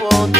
tiempo